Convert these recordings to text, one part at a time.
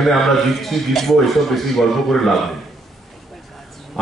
এখানে আমরা জিতছি, জিতবো, এসব বেশি গল্প করে লাভ নেই।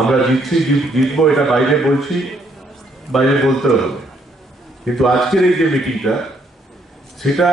আমরা জিতছি জিতবো, এটা বাইরে বলছি, বাইরে বলতে হবে। কিন্তু আজকের এই যে মিটিংটা, সেটা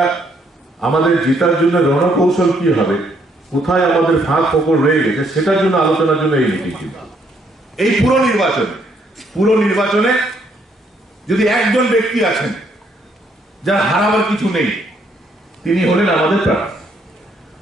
আমাদের জেতার জন্য রণকৌশল কি হবে, কোথায় আমাদের ফাঁক ফোকর রয়ে গেছে, সেটার জন্য আলোচনার জন্য এই মিটিং কিন্তু এই পুরো নির্বাচনে পুরো নির্বাচনে যদি একজন ব্যক্তি আছেন, যার হারাবার কিছু নেই, তিনি হলেন আমাদের প্রার্থী।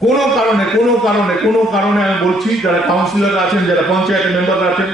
কোনো কারণে কোনো কারণে কোনো কারণে আমি বলছি, যারা কাউন্সিলর আছেন, যারা পঞ্চায়েত মেম্বার আছেন,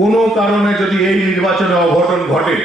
কোনো কারণে যদি এই নির্বাচনে অঘটন ঘটে,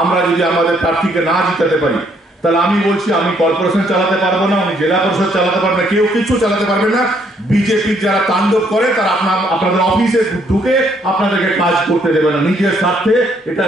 আমরা যদি আমাদের প্রার্থীকে না জিতাতে পারি, তাহলে আমি বলছি, আমি কর্পোরেশন চালাতে পারব না, আমি জেলা পরিষদ চালাতে পারব না, কেউ কিছু চালাতে পারবে না বিজেপির যারা তাণ্ডব করে, তারা আপনার, আপনাদের অফিসে ঢুকে আপনাদেরকে কাজ করতে দেবে না নিজের স্বার্থে এটা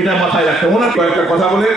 এটা মাথায় রাখতে হবে। ওনার কয়েকটা কথা বলে,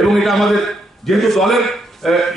এবং এটা আমাদের যেহেতু দলের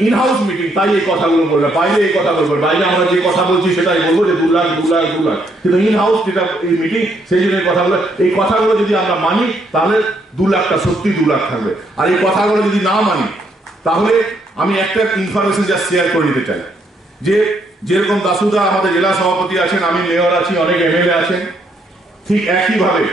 ইন হাউস মিটিং তাই এই কথাগুলো বললাম বাইরে এই কথা বলব, বাইরে আমরা যে কথা বলছি সেটাই বলব যে দু লাখ দু লাখ দু লাখ কিন্তু ইন হাউস যেটা এই মিটিং সেই জন্য কথাগুলো, এই কথাগুলো যদি আমরা মানি, তাহলে দু লাখটা, সত্যি দু লাখ থাকবে। আর এই কথাগুলো যদি না মানি, তাহলে আমি একটা ইনফরমেশন যা শেয়ার করে নিতে চাই। যে যেরকম দাসুদা আমাদের জেলা সভাপতি আছেন, আমি মেয়র আছি, অনেক এমএলএ আছেন, ঠিক একইভাবে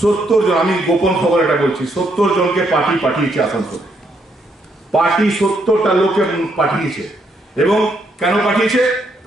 সত্তর জন, আমি গোপন খবর এটা বলছি, সত্তর জনকে পার্টি পাঠিয়েছে আসানসোলে। পার্টি সত্তরটা লোককে পাঠিয়েছে। এবং কেন পাঠিয়েছে?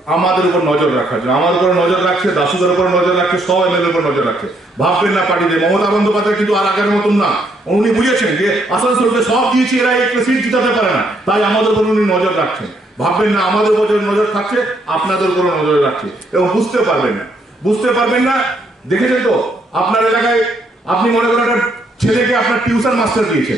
আমাদের উপর নজর রাখার জন্য। আমার উপর নজর রাখছে, দাসুদের উপর নজর রাখছে, সব এমএলএ উপর নজর রাখছে। ভাববেন না পার্টিতে মমতা বন্দ্যোপাধ্যায় কিন্তু আর আগের মতন না। উনি বুঝেছেন যে আসানসোলকে সব দিয়েছি, এরা একটা সিট জিতাতে পারে না। তাই আমাদের উপর উনি নজর রাখছেন। ভাববেন না আমাদের উপর নজর থাকছে, আপনাদের উপর নজর রাখছে। এবং বুঝতে পারবেন না। বুঝতে পারবেন না, দেখেছেন তো? আপনার এলাকায় আপনি মনে করেন একটা ছেলেকে আপনার টিউশন মাস্টার দিয়েছেন।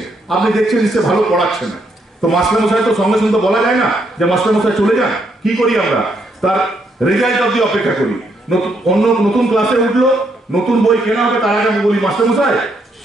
আপনি দেখছেন সে ভালো পড়াচ্ছে না। তো মাস্টার মশাই তো সঙ্গে সঙ্গে বলা যায় না যে মাস্টার মশাই চলে যান। কি করি আমরা? তার রেজাল্ট অব্দি অপেক্ষা করি। অন্য নতুন ক্লাসে উঠল, নতুন বই কেনা হবে তার আগে আমি বলি মাস্টার মশাই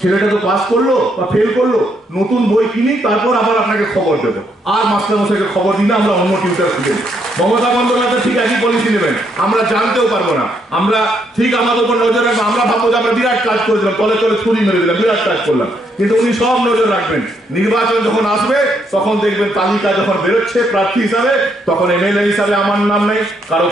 ছেলেটা তো পাস করল বা ফেল করল। নতুন বই কিনি, তারপর আবার আপনাকে খবর দেবো। আর মাস্টার মশাইকে খবর দিলে আমরা অন্য টিউটার খুঁজে মমতা বন্দ্যোপাধ্যায় ঠিক একই পলিসি নেবেন। আমরা জানতেও পারব না। আমরা ঠিক আমাদের উপর নজর রাখব। আমরা ভাববো যে আমরা বিরাট কাজ করে দিলাম তলে তলে ছুরি মেরে দিলাম, বিরাট কাজ করলাম। কিন্তু উনি সব নজর রাখবেন। নির্বাচন যখন আসবে, তখন দেখবেন তালিকা যখন বেরোচ্ছে প্রার্থী হিসাবে, তখন এমএলএ হিসাবে আমার নাম নেই, কারও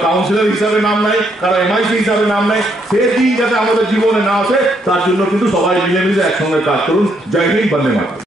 কাউন্সিলর হিসাবে নাম নাই, কারও এমআইসি হিসাবে নাম নাই। সে দিন যাতে আমাদের জীবনে না আসে, তার জন্য কিন্তু সবাই মিলেমিশে একসঙ্গে কাজ করুন। জয় হিন্দ, বন্দে মাতরম।